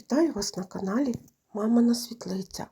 Вітаю вас на каналі Мамина Світлиця.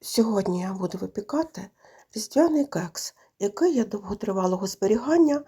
Сьогодні я буду випікати різдвяний кекс, який є довготривалого зберігання.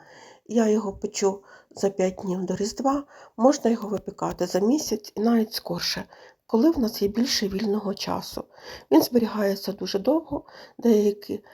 Я його печу за 5 днів до Різдва, можна його випікати за місяць і навіть скорше, коли в нас є більше вільного часу. Він зберігається дуже довго, деякі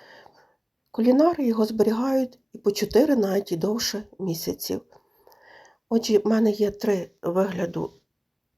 кулінари його зберігають і по 4, навіть і довше місяців. Отже, в мене є три вигляду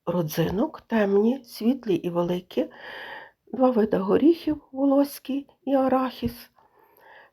родзинок, темні, світлі і великі, два види горіхів волоський і арахіс.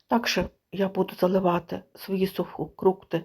Також я буду заливати свої сухокрукти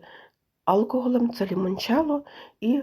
алкоголем, це лімончело і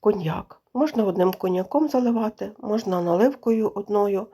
коньяк. Можна одним коньяком заливати, можна наливкою одною.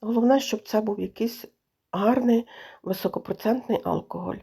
Головне, щоб це був якийсь гарний високопроцентний алкоголь.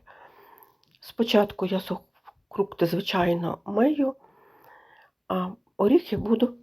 Спочатку я сухокрукти, звичайно, мию, а оріхи буду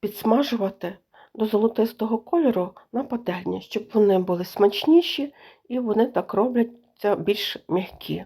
підсмажувати до золотистого кольору на пательні, щоб вони були смачніші і вони так робляться більш м'які.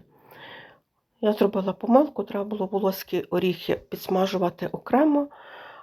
Я зробила помилку, треба було волоські оріхи підсмажувати окремо,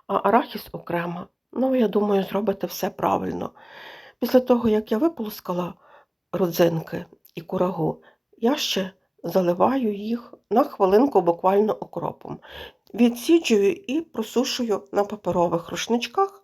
а арахіс окремо. Ну, я думаю, зробити все правильно. Після того, як я виполоскала родзинки і курагу, я ще заливаю їх на хвилинку буквально окропом. Відсіджую і просушую на паперових рушничках.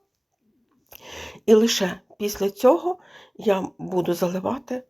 І лише після цього я буду заливати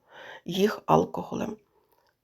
їх алкоголем.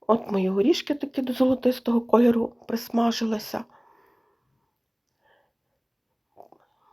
От мої горішки такі до золотистого кольору присмажилися.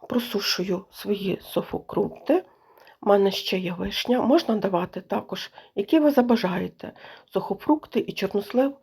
Просушую свої софокрупти. У мене ще є вишня. Можна давати також, які ви забажаєте, сухофрукти і чорнослив.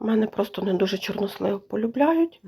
У мене просто не дуже чорнослив полюбляють.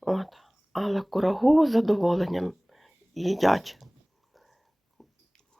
От. Але курагу з задоволенням їдять.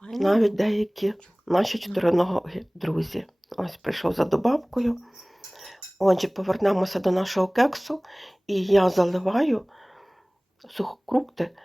Навіть деякі наші чотириногі друзі. Ось прийшов за добавкою. Отже, повернемося до нашого кексу, і я заливаю сухокрупти.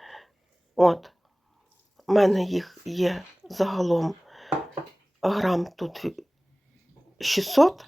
От, у мене їх є загалом грам тут 600,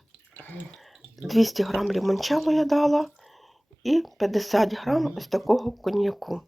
200 грам лімончелло я дала і 50 грам ось такого коньяку.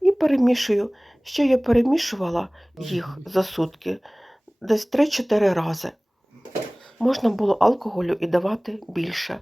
І перемішую. Ще я перемішувала їх за сутки десь 3-4 рази. Можна було алкоголю і давати більше,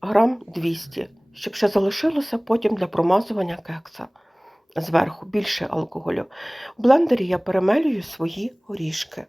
грам 200, щоб ще залишилося потім для промазування кекса. Зверху більше алкоголю. В блендері я перемелюю свої горішки.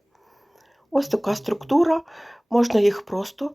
Ось така структура, можна їх просто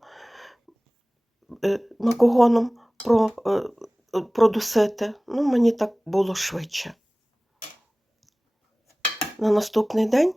е, макогоном е, продусити. Ну, мені так було швидше. На наступний день,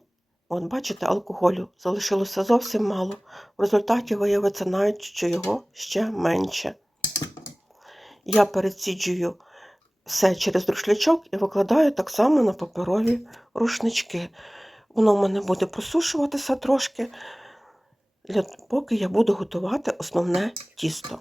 от бачите, алкоголю залишилося зовсім мало. В результаті виявиться навіть, що його ще менше. Я переціджую все через друшлячок і викладаю так само на паперові рушнички. Воно в мене буде просушуватися трошки, поки я буду готувати основне тісто.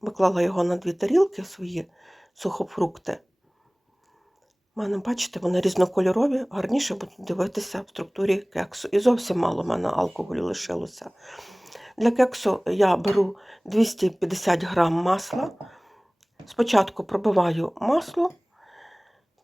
Виклала його на дві тарілки свої сухофрукти. У мене, бачите, вони різнокольорові, гарніше будуть дивитися в структурі кексу. І зовсім мало в мене алкоголю лишилося. Для кексу я беру 250 грам масла. Спочатку пробиваю масло,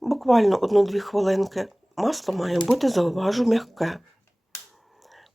буквально 1-2 хвилинки. Масло має бути, зауважу, м'яке.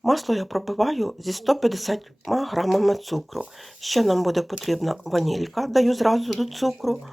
Масло я пробиваю зі 150 грамами цукру. Ще нам буде потрібна ванілька, даю зразу до цукру,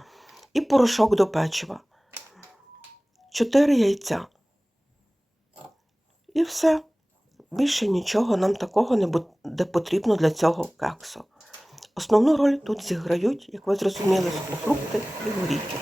і порошок до печива. 4 яйця. І все. Більше нічого нам такого не буде потрібно для цього кексу. Основну роль тут зіграють, як ви зрозуміли, сухофрукти і горіхи.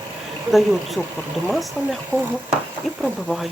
Даю цукор до масла м'якого і пробиваю,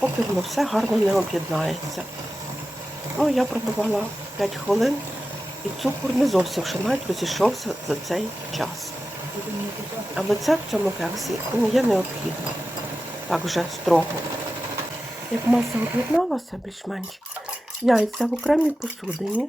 поки воно все гарно не об'єднається. Ну, я пробивала 5 хвилин, і цукор не зовсім ще навіть розійшовся за цей час. Але це в цьому кексі не є необхідно. Так вже строго. Як маса об'єдналася більш-менш, яйця в окремій посудині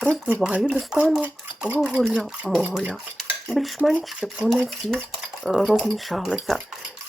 розбиваю до стану гоголя-моголя. Більш-менш, щоб вони всі е, розмішалися.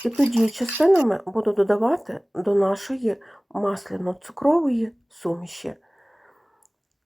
І тоді частинами буду додавати до нашої масляно-цукрової суміші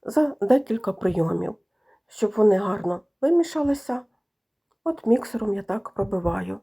за декілька прийомів, щоб вони гарно вимішалися От міксером я так пробиваю.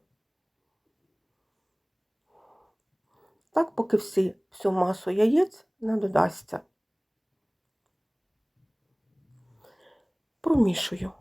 Так, поки всі, всю масу яєць не додасться. Промішую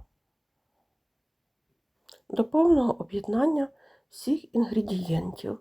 до повного об'єднання всіх інгредієнтів.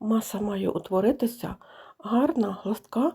Маса має утворитися гарна, гладка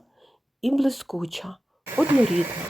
і блискуча, однорідна.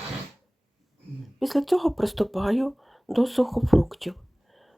Після цього приступаю до сухофруктів.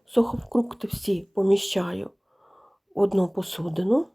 Сухофрукти всі поміщаю в одну посудину.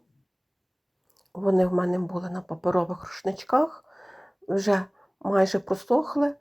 Вони в мене були на паперових рушничках, вже майже просохли,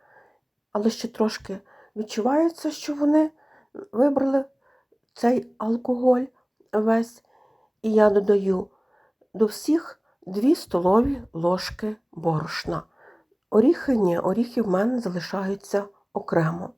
але ще трошки відчувається, що вони вибрали цей алкоголь весь. І я додаю до всіх 2 столові ложки борошна. Оріхи ні, оріхи в мене залишаються окремо.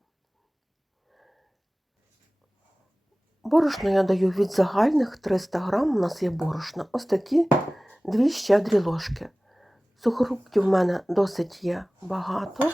Борошно я даю від загальних 300 грам, у нас є борошно. Ось такі дві щедрі ложки. Сухорубків в мене досить є багато.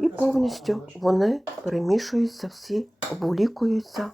І повністю вони перемішуються, всі обволікуються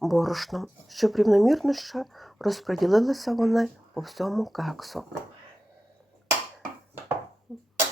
борошном, щоб рівномірніше розподілилися вони по всьому кексу.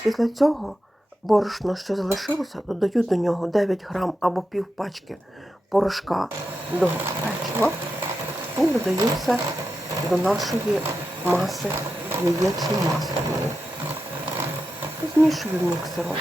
Після цього борошно, що залишилося, додаю до нього 9 грам або пів пачки порошка до печива і додаю все до нашої маси яєчної масляної. Змішую міксером.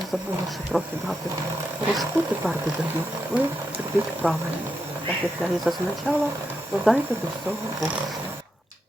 Я забула ще трохи дати порошку, тепер додаю. Ви зробіть правильно. Так як я і зазначала, додайте до всього борошна.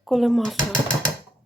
Коли маса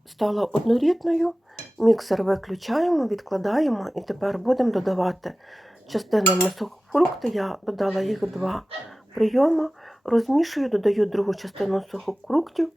стала однорідною, міксер виключаємо, відкладаємо і тепер будемо додавати частинами сухофрукти. Я додала їх два прийоми, розмішую, додаю другу частину сухофруктів.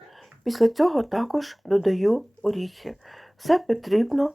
Після цього також додаю оріхи. Все потрібно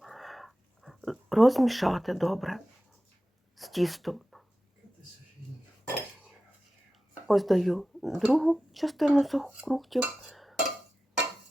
розмішати добре з тістом. Ось даю другу частину сухофруктів.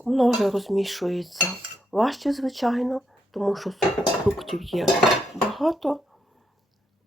Воно вже розмішується важче, звичайно, тому що сухофруктів є багато,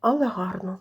але гарно.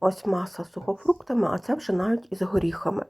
Ось маса з сухофруктами, а це вже навіть із горіхами.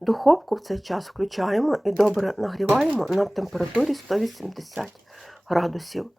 Духовку в цей час включаємо і добре нагріваємо на температурі 180 градусів.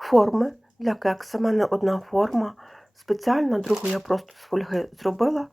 Форми для кекса. У мене одна форма спеціальна, другу я просто з фольги зробила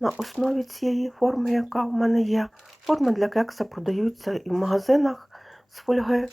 на основі цієї форми, яка в мене є. Форми для кекса продаються і в магазинах з фольги.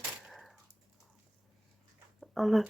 Але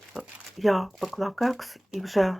я пекла кекс і вже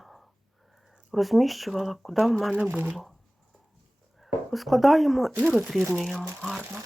розміщувала, куди в мене було. Розкладаємо і розрівнюємо гарно.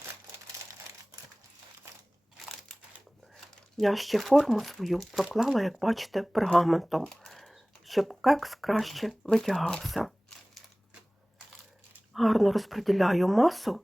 Я ще форму свою проклала, як бачите, пергаментом, щоб кекс краще витягався. Гарно розподіляю масу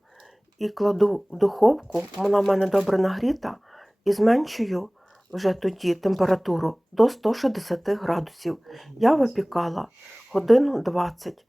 і кладу в духовку, вона в мене добре нагріта, і зменшую вже тоді температуру до 160 градусів. Я випікала годину 20.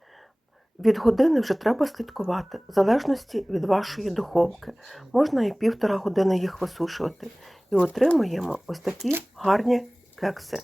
Від години вже треба слідкувати, в залежності від вашої духовки. Можна і півтора години їх висушувати. І отримуємо ось такі гарні кекси.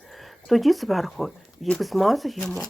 Тоді зверху їх змазуємо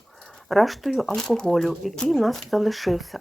рештою алкоголю, який в нас залишився.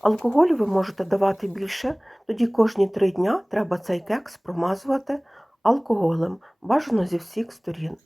Алкоголю ви можете давати більше, тоді кожні три дня треба цей кекс промазувати алкоголем, бажано зі всіх сторін.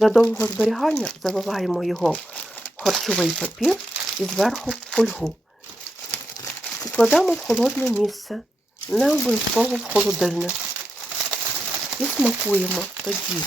Для довгого зберігання заливаємо його в харчовий папір і зверху в фольгу. І кладемо в холодне місце, не обов'язково в холодильник. І смакуємо тоді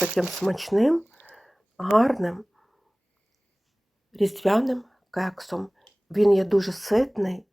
таким смачним, гарним різдвяним кексом. Він є дуже ситний,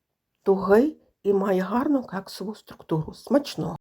тугий і має гарну кексову структуру. Смачного!